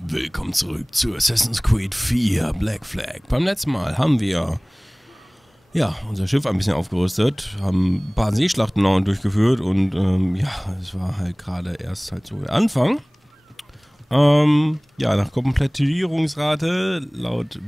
Willkommen zurück zu Assassin's Creed 4 Black Flag. Beim letzten Mal haben wir ja, unser Schiff ein bisschen aufgerüstet, haben ein paar Seeschlachten noch durchgeführt und ähm, ja, es war halt gerade erst halt so der Anfang. Ähm, ja, nach Komplettierungsrate laut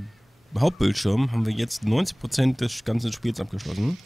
Hauptbildschirm haben wir jetzt 90% des ganzen Spiels abgeschlossen.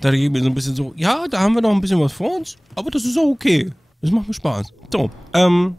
Da geben wir so ein bisschen so, ja, da haben wir noch ein bisschen was vor uns, aber das ist auch okay. Das macht mir Spaß. So, ähm,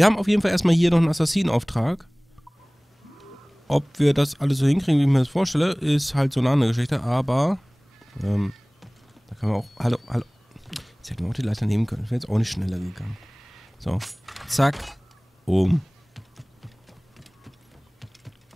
wir haben auf jeden Fall erstmal hier noch einen Assassinauftrag. Ob wir das alles so hinkriegen, wie ich mir das vorstelle, ist halt so eine andere Geschichte, aber ähm, da können wir auch, hallo, hallo. Jetzt hätten wir auch die Leiter nehmen können, das wäre jetzt auch nicht schneller gegangen. So, zack, um.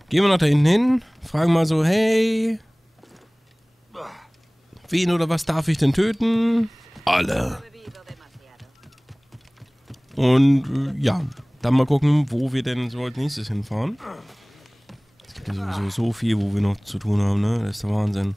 Gehen wir noch da hinten hin, fragen mal so, hey, wen oder was darf ich denn töten? Alle. Und äh, ja, dann mal gucken, wo wir denn so als nächstes hinfahren. Es gibt ja sowieso so viel, wo wir noch zu tun haben, ne? Das ist der Wahnsinn.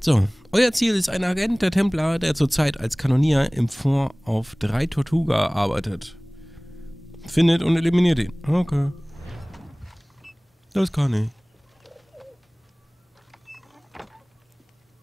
So, euer Ziel ist ein Agent der Templer, der zurzeit als Kanonier im Fort auf drei Tortuga arbeitet. Findet und eliminiert ihn. Okay. Das kann ich.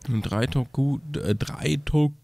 Und drei Torku, äh, drei Tortuga.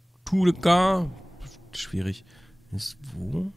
Schwierig. Ist wo?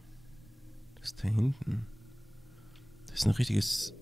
Das ist da hinten. Das ist ein richtiges.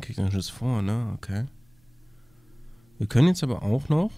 Gegnerisches vor, ne? Okay. Wir können jetzt aber auch noch.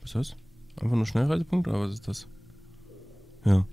Was ist das? Einfach nur Schnellreisepunkt oder was ist das? Ja.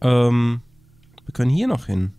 Ähm. Wir können hier noch hin.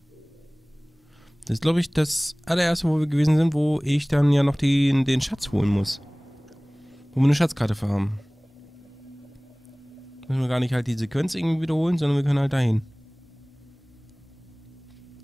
Das ist, glaube ich, das allererste, wo wir gewesen sind, wo ich dann ja noch die, den Schatz holen muss. Wo wir eine Schatzkarte haben. Müssen wir gar nicht halt die Sequenz irgendwie wiederholen, sondern wir können halt dahin.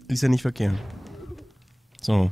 Ist ja nicht verkehrt. So.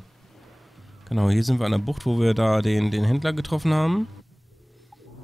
Genau, hier sind wir an der Bucht, wo wir da den, den Händler getroffen haben.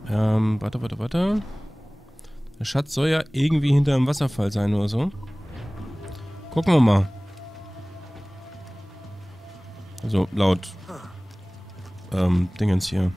Ähm, warte, warte, warte. Der Schatz soll ja irgendwie hinter dem Wasserfall sein oder so. Gucken wir mal. Also laut ähm, Dingens hier.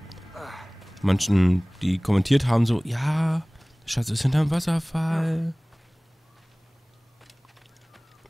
Manchen, die kommentiert haben, so, ja, Schatz ist hinterm Wasserfall.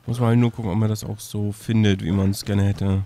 Muss man halt nur gucken, ob man das auch so findet, wie man es gerne hätte.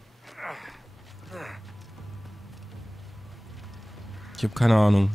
Ich habe keine Ahnung.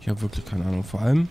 Ich habe wirklich keine Ahnung. Vor allem,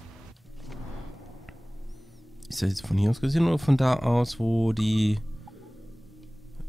ist das jetzt von hier aus gesehen oder von da aus, wo die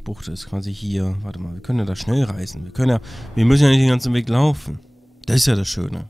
Bucht ist? Quasi hier. Warte mal, wir können ja da schnell reisen. Wir können ja, wir müssen ja nicht den ganzen Weg laufen. Das ist ja das Schöne.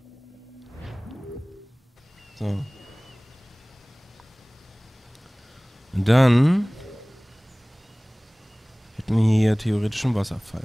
So. Und dann hätten wir hier theoretisch einen Wasserfall.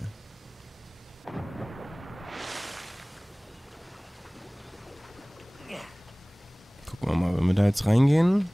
Gucken wir mal, wenn wir da jetzt reingehen.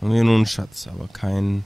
Haben wir nur einen Schatz, aber kein...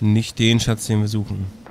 Nicht den Schatz, den wir suchen.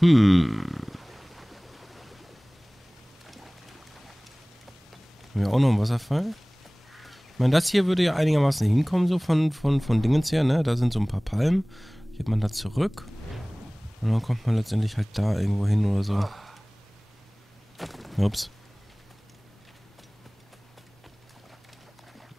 Hm. Haben wir auch noch einen Wasserfall? Ich meine, das hier würde ja einigermaßen hinkommen, so von, von, von Dingens her, ne? Da sind so ein paar Palmen. Geht man da zurück. Und dann kommt man letztendlich halt da irgendwo hin oder so. Ups.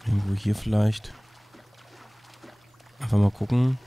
Irgendwo hier vielleicht. Einfach mal gucken.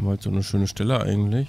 Wir haben halt so eine schöne Stelle eigentlich.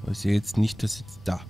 Aber ich sehe jetzt nicht, dass jetzt da.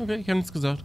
Okay, ich habe nichts gesagt.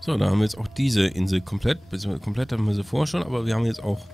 So, da haben wir jetzt auch diese Insel komplett. Komplett haben wir sie vorher schon, aber wir haben jetzt auch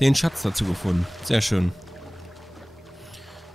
den Schatz dazu gefunden. Sehr schön.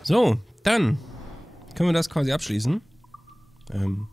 So, dann können wir das quasi abschließen. Ähm.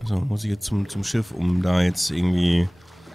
Also muss ich jetzt zum, zum Schiff, um da jetzt irgendwie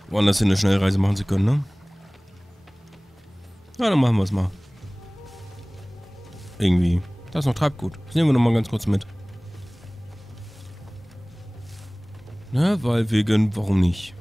woanders hin eine Schnellreise machen zu können, ne? Ja, dann machen wir es mal. Irgendwie. Das ist noch Treibgut. Das nehmen wir nochmal ganz kurz mit. Ne, weil wegen, warum nicht?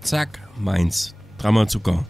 Zack, meins. Dreimal Zucker.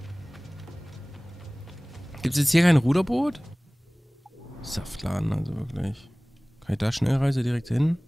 Gibt es jetzt hier kein Ruderboot? Saftladen, also wirklich. Kann ich da Schnellreise direkt hin?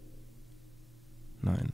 Nein.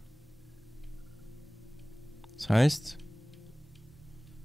Das heißt,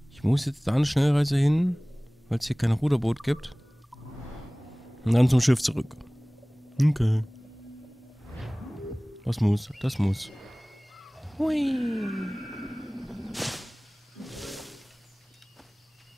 ich muss jetzt da eine Schnellreise hin, weil es hier kein Ruderboot gibt. Und dann zum Schiff zurück. Okay. Das muss, das muss. Hui.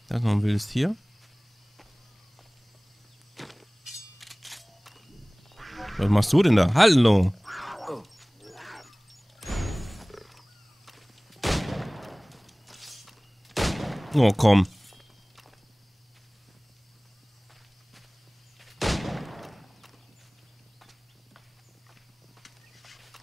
Da ist noch ein wildes Tier. Was machst du denn da? Hallo. Oh, komm.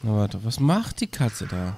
Na warte, was macht die Katze da?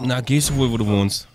Na, gehst du wohl, wo du wohnst.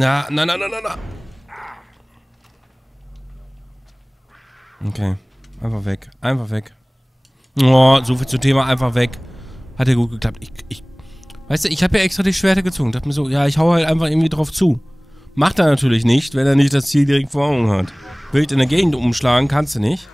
Na, na, na, na, na, na. Okay. Einfach weg. Einfach weg. Oh, so viel zum Thema. Einfach weg. Hat ja gut geklappt. Ich, ich, weißt du, ich habe ja extra die Schwerter gezogen. Dachte mir so, ja, ich hau halt einfach irgendwie drauf zu. Macht er natürlich nicht, wenn er nicht das Ziel direkt vor Augen hat. Wild in der Gegend umschlagen kannst du nicht.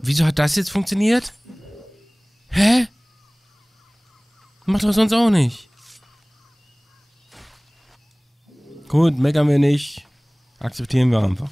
Wieso hat das jetzt funktioniert? Hä? Macht er sonst auch nicht. Gut, meckern wir nicht. Akzeptieren wir einfach.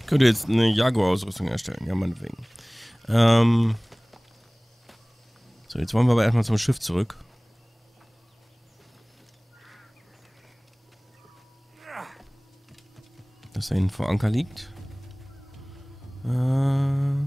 Ich könnte jetzt eine Jaguar-Ausrüstung erstellen, ja, meinetwegen. Ähm. So, jetzt wollen wir aber erstmal zum Schiff zurück. Das da hinten vor Anker liegt. Äh.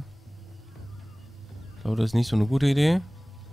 Ich glaube, das ist nicht so eine gute Idee.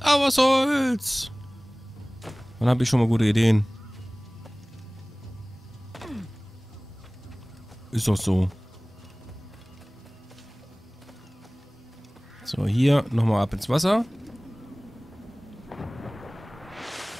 Aber was soll's? Dann habe ich schon mal gute Ideen. Ist doch so. So, hier nochmal ab ins Wasser.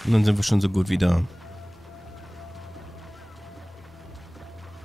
Und dann sind wir schon so gut wie da.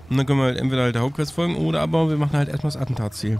Und dann können wir halt entweder halt der Hauptquest folgen oder aber wir machen halt erstmal das Attentatsziel.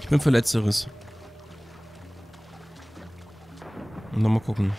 Ich bin für Letzteres. Und dann mal gucken.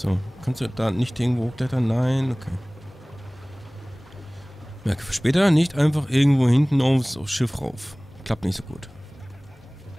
So, kannst du da nicht irgendwo hochklettern? Nein, okay. Merke für später, nicht einfach irgendwo hinten aufs, Schiff rauf. Klappt nicht so gut.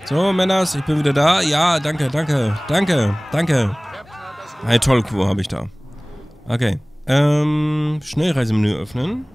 So, Männers, ich bin wieder da. Ja, danke, danke, danke, danke. Eine tolle Kur habe ich da. Okay. Ähm, Schnellreisemenü öffnen.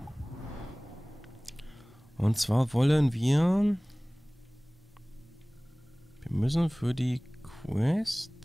Und zwar wollen wir... Wir müssen für die Quest...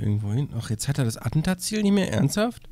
Irgendwo hin. Ach, jetzt hat er das Attentatsziel nicht mehr ernsthaft?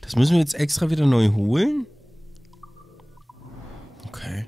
Das müssen wir jetzt extra wieder neu holen? Okay.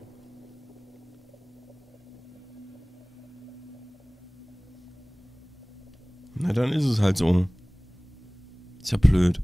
Na, dann ist es halt so. Ist ja blöd.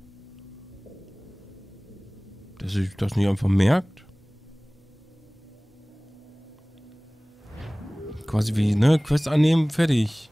Dass sich das nicht einfach merkt. Quasi wie, ne? Quest annehmen, fertig.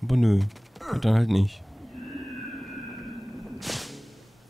Aber nö. Und dann halt nicht.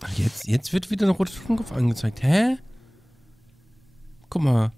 Ach, jetzt, jetzt wird wieder ein roter Totenkopf angezeigt. Hä? Guck mal.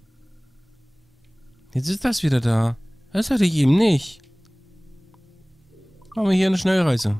Jetzt ist das wieder da. Das hatte ich eben nicht. Machen wir hier eine Schnellreise.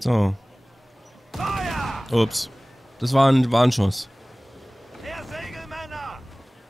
So. Ups. Das war ein Warnschuss.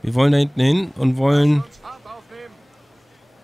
Wir wollen da hinten hin und wollen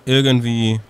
irgendwie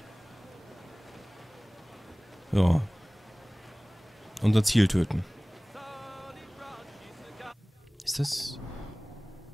ja unser Ziel töten. Ist das...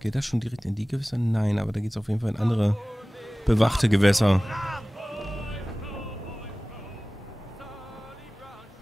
Geht das schon direkt in die Gewässer? Nein, aber da geht es auf jeden Fall in andere bewachte Gewässer.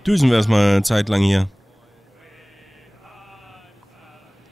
Düsen wir erstmal eine Zeit lang hier.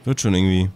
Wird schon irgendwie.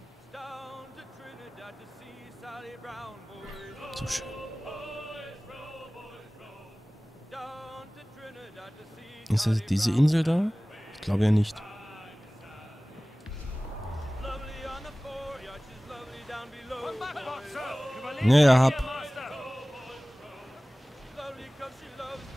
Ist das diese Insel da? Ich glaube ja nicht. Ja, ja, hab.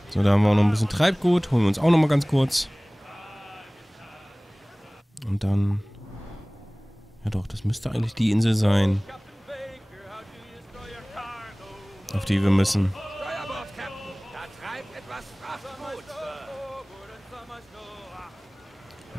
So, da haben wir auch noch ein bisschen Treibgut. Holen wir uns auch noch mal ganz kurz. Und dann... Ja doch, das müsste eigentlich die Insel sein. Auf die wir müssen.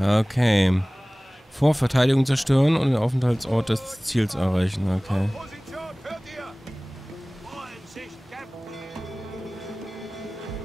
Okay. Vor Verteidigung zerstören und den Aufenthaltsort des Ziels erreichen. Okay.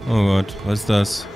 Oh Gott, was ist das?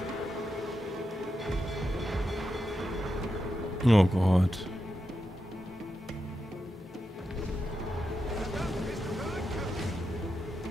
Oh Gott.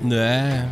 Nee.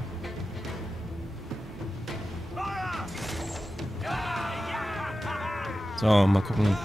So, mal gucken.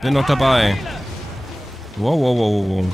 Bin noch dabei. Wow, wow, wow, wow.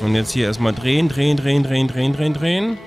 Und jetzt hier erstmal drehen, drehen, drehen, drehen, drehen, drehen, drehen.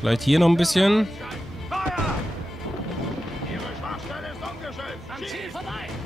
Vielleicht hier noch ein bisschen.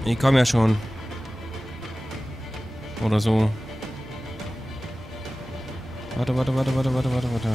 Ich komme ja schon. Oder so. Warte, warte, warte, warte, warte, warte, warte.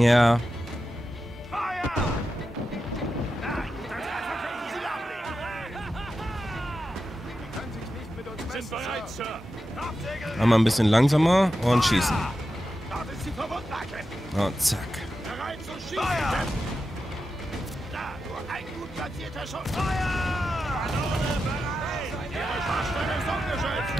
Ja. Einmal ein bisschen langsamer und schießen. Und zack.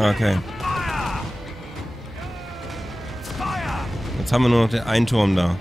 Okay. Jetzt haben wir nur noch den einen Turm da.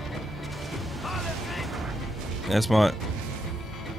Erstmal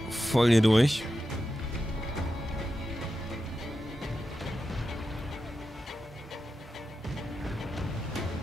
voll hier durch.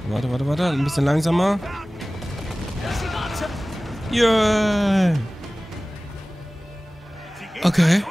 Warte, warte, warte. Ein bisschen langsamer. Yeah. Okay.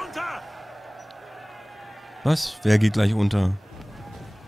Was? Wer geht gleich unter?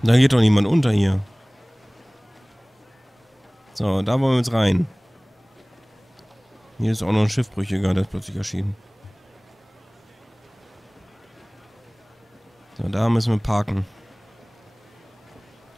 Da geht doch niemand unter hier. So, da wollen wir jetzt rein. Hier ist auch noch ein Schiffbrüchiger, der ist plötzlich erschienen. So, da müssen wir parken.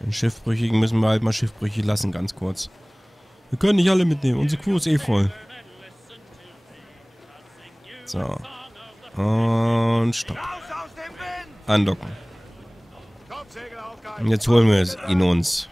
Den Schiffbrüchigen müssen wir halt mal Schiffbrüchig lassen, ganz kurz. Wir können nicht alle mitnehmen. Unsere Crew ist eh voll. So. Und stopp. Andocken. Und jetzt holen wir es in uns.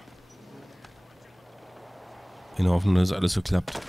In Hoffnung, dass alles so klappt.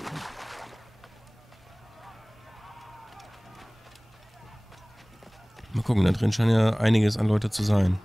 Mal gucken, da drin scheint ja einiges an Leute zu sein.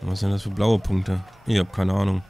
Was sind das für blaue Punkte? Ich habe keine Ahnung.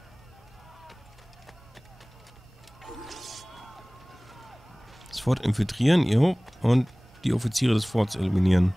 Das Fort infiltrieren, jo. Und die Offiziere des Forts eliminieren.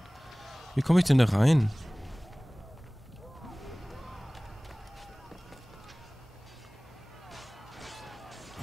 Wie komme ich denn da rein?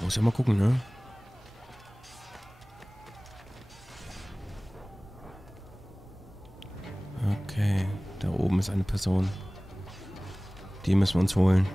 Muss ja mal gucken, ne? Okay, da oben ist eine Person. Die müssen wir uns holen.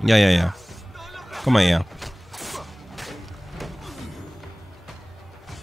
Ja, ja, ja. Komm mal her.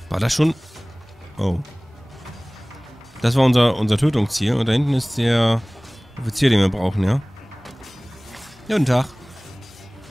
War das schon... Oh. Das war unser, unser Tötungsziel. Und da hinten ist der Offizier, den wir brauchen, ja? Guten Tag.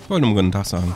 Ich wollte nur guten Tag sagen.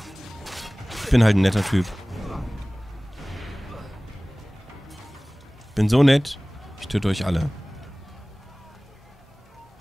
Ich bin halt ein netter Typ. Bin so nett, ich töte euch alle.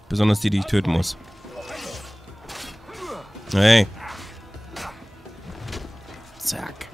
Besonders die, die ich töten muss. Hey. Zack.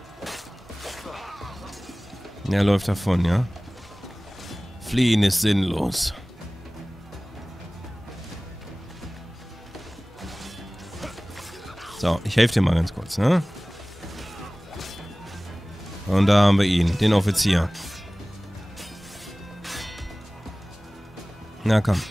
Er läuft davon, ja? Fliehen ist sinnlos. So, ich helfe dir mal ganz kurz, ne? Und da haben wir ihn, den Offizier. Na komm.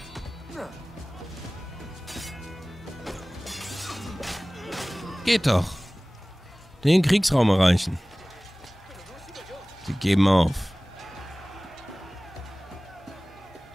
Geht doch. Den Kriegsraum erreichen. Sie geben auf.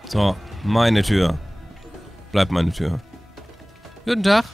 So. Meine Tür. Bleibt meine Tür. Guten Tag.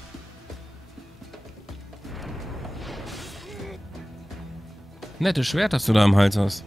Nettes Schwert, das du da am Hals hast.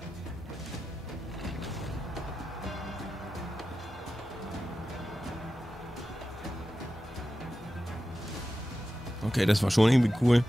Okay, das war schon irgendwie cool.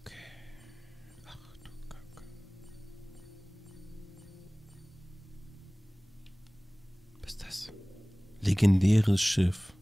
Okay. Ach du Kacke. Was ist das? Legendäres Schiff.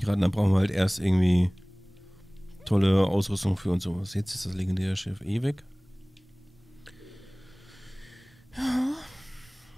Da brauchen wir halt erst irgendwie tolle Ausrüstung für und sowas. Jetzt ist das legendäre Schiff eh weg. Ja.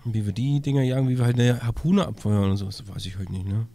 Wie wir die Dinger jagen, wie wir halt eine Harpune abfeuern und sowas, weiß ich halt nicht, ne?